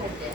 할 때.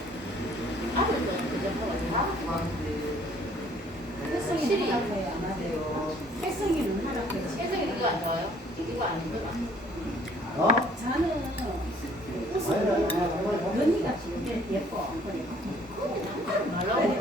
아니, 아니,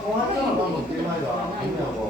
통화했잖아 방금 게임하자 언니하고.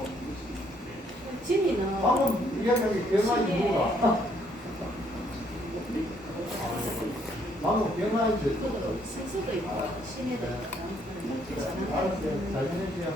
방금 이야기하기 기억나지 누구가 방금 기억나지 생수도 있고 신에도 있고 알았어요. 잘 지내세요.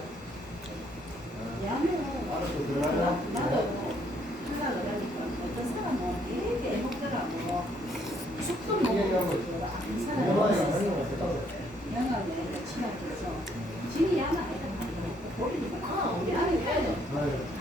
야는 알았어 나도 들어가요. 하나 그러니까 어떤 사람은 되게 애먹더라고. 죽도 먹고 사람이 있었어 하는 거 같아 영화를 내가 친하겠어? 진이 야나 우리 아들 빼도 네.